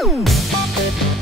Música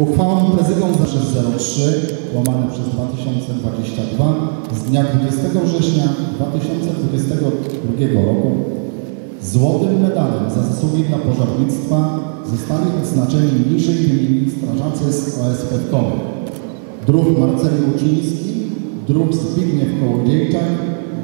Uchwałą Prezydium za 603 łamane przez 2022 z dnia 20 września 2022 roku złotym medalem za zasługi dla pożarnictwa zostali odznaczeni niżej wymienieni strażacy z OSP Kole. Druh Marceli Łuciński, druh Zbigniew Kołodziejczak,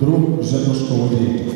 druh Grzegorz Kołodziejczak.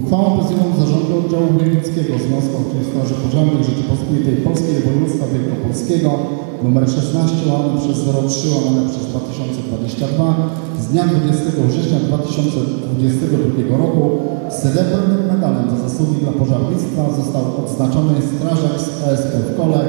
Uchwałą Prezydium Zarządu Oddziału Wojewódzkiego Związku Straży Pożarnych Rzeczypospolitej Polskiej Województwa Wielkopolskiego nr 16 łamane przez 03 łamane przez 2022 z dnia 20 września 2022 roku srebrnym medalem za zasługi dla pożarnictwa został odznaczony strażak z OSP w Kole,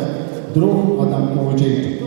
druh Adam Kołodziejczyk.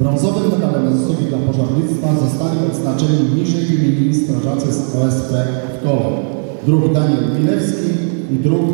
Brązowym medalem za zasługi dla pożarnictwa zostali odznaczeni niżej wymienieni strażacy z OSP w Kole. Druh Daniel Milewski i druh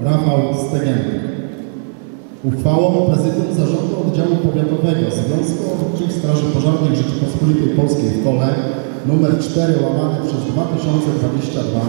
Rafał Stegenty. Uchwałą Prezydium Zarządu Oddziału Powiatowego Związku Ochotniczych Straży Pożarnych Rzeczypospolitej Polskiej w Kole nr 4 łamane przez 2022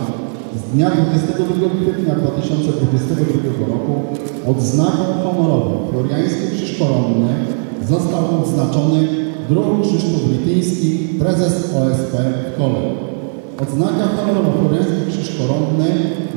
z dnia 22 kwietnia 2022 roku odznaką honorową Floriański Krzyż Koronny został odznaczony druh Krzysztof Lityński, prezes OSP w Kole. Odznaka honorowa Floriański Krzyż Koronny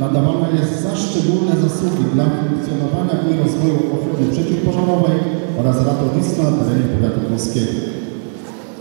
nadawana jest za szczególne zasługi dla funkcjonowania i rozwoju ochrony przeciwpożarowej oraz ratownictwa na terenie powiatu polskiego.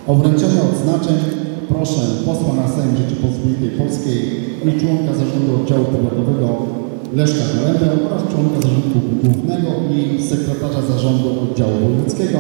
O wręczenie odznaczeń proszę posła na Sejm Rzeczypospolitej Polskiej i członka Zarządu Oddziału Powiatowego Leszka Galembę oraz członka Zarządu Głównego i sekretarza Zarządu Oddziału Wojewódzkiego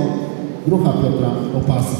Grucha Piotra Opasa.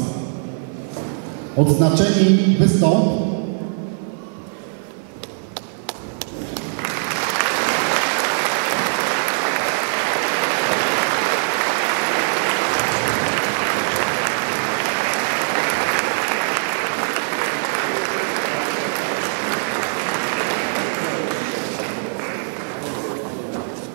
Odznaczeni wystąp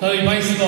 Szanowni Państwo,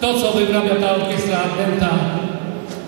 to co wyprawia ta orkiestra Denta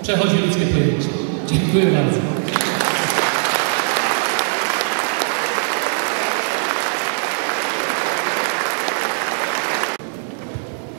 przechodzi ludzkie pojęcie. Dziękuję bardzo.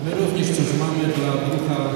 My również coś mamy dla ducha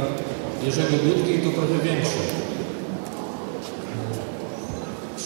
Jerzego Dudki i to trochę większe.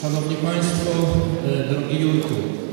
Szanowni Państwo, e, drogi Jurku,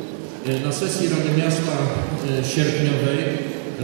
na sesji Rady Miasta e, sierpniowej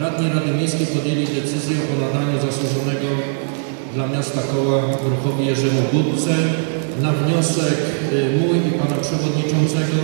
radni Rady Miejskiej podjęli decyzję o nadaniu zasłużonego dla miasta koła ruchowi Jerzemu Budce. Na wniosek e, mój i pana przewodniczącego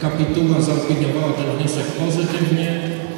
kapituła zaopiniowała ten wniosek pozytywnie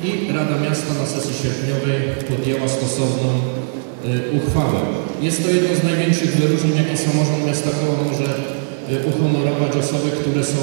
i Rada Miasta na sesji sierpniowej podjęła stosowną e, uchwałę. Jest to jedno z największych wyróżnień, jakie samorząd miasta Koła może e, uhonorować osoby, które są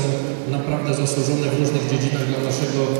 naprawdę zasłużone w różnych dziedzinach dla naszego e,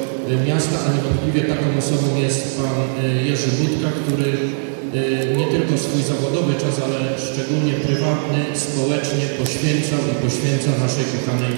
miasta, a niewątpliwie taką osobą jest pan e, Jerzy Budka, który e, nie tylko swój zawodowy czas, ale szczególnie prywatny, społecznie poświęcał i poświęca naszej kochanej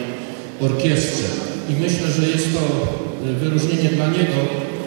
orkiestrze. I myślę, że jest to wyróżnienie dla niego,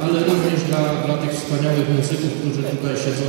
ale również dla, dla tych wspaniałych muzyków, którzy tutaj siedzą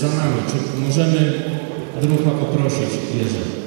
za nami. Czy możemy drucha poprosić, Jerzy?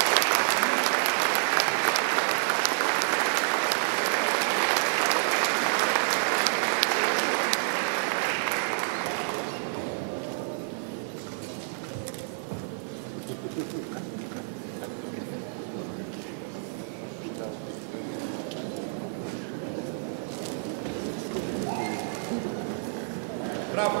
Brawo!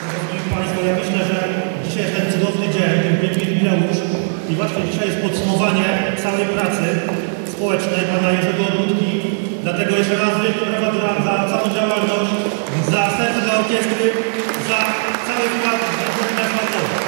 Szanowni Państwo, ja myślę, że dzisiaj jest ten cudowny dzień, ten piękny jubileusz i właśnie dzisiaj jest podsumowanie całej pracy społecznej Pana Jerzego Dudki. Dlatego jeszcze raz wielkie brawa dla, za całą działalność, za serce dla orkiestry, za cały wkład miasta Koła.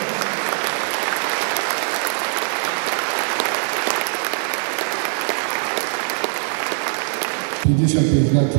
Pięćdziesiąt pięć lat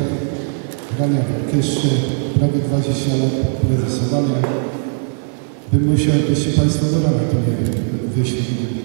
grania w orkiestrze, prawie 20 lat prezesowania. Bym musiał, byście Państwo do rana to nie wiem, wyśli,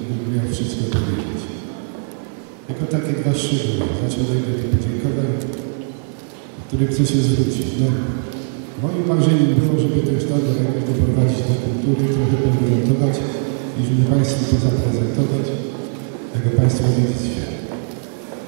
bym miał wszystko powiedzieć. Tylko takie dwa szczegóły. Znaczy dojdę do podziękowań, których chcę się zwrócić. No, moim marzeniem było, żeby ten kształt najpierw doprowadzić do kultury, trochę podremontować i żeby Państwu to zaprezentować, jako Państwo widzicie.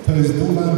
To jest duma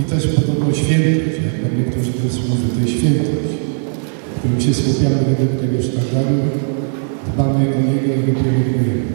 i też podobno świętość, jak niektórzy to mówią, to jest świętość, w którym się skupiamy według tego sztandaru, dbamy o niego i go pielęgnujemy.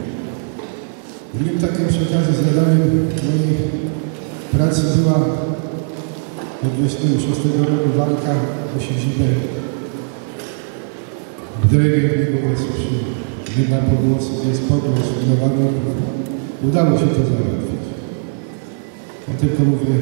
Drugim takim przy okazji zadaniem mojej pracy była od 26 roku walka o siedzibę w Drewie Gniewowe-Suszy. Nie ma pogłosu, jest pogłos udawanych. Udało się to załatwić. Ja tylko mówię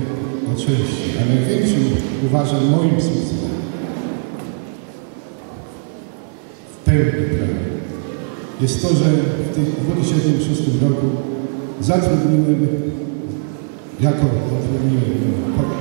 o części, a największym uważam moim sukcesem w pełni jest to, że w tym 2006 roku zatrudniłem jako zatrudniłem, po-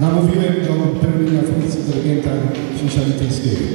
namówiłem do pełnienia funkcji dyrygenta Krzysia Litewskiego.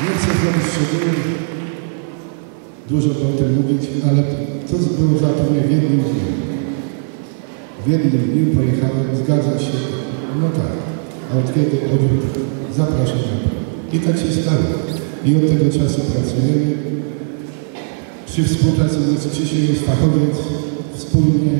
Nie chcę zrobić szczegółów, dużo o tym mówić, ale to było zapewne w jednym dniu. W jednym dniu pojechałem, zgadza się, no tak, a od kiedy? Od jutra. Zapraszam na to. I tak się stało. I od tego czasu pracujemy. Przy współpracy z Krzysiem jest fachowiec, wspólnie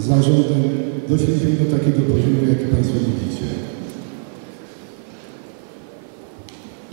z zarządem doszliśmy do takiego poziomu, jaki Państwo widzicie.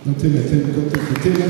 No tyle, tylko, tylko tyle.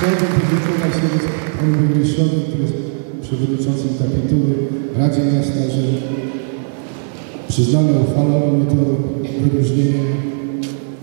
Chciałbym podziękować nawet panu burmistrzowi, który jest przewodniczącym kapituły, Radzie Miasta, że przyznano, uchwalono mi to wyróżnienie.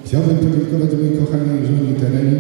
Chciałbym podziękować mojej kochanej żonie Tereni,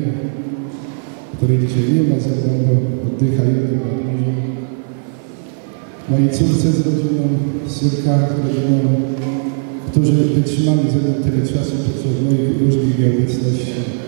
której dzisiaj nie ma ze mną, bo oddycha jednym nad morzem. Mojej córce z rodziną, synka z rodziną, którzy wytrzymali ze mną tyle czasu podczas mojej różnych nieobecności.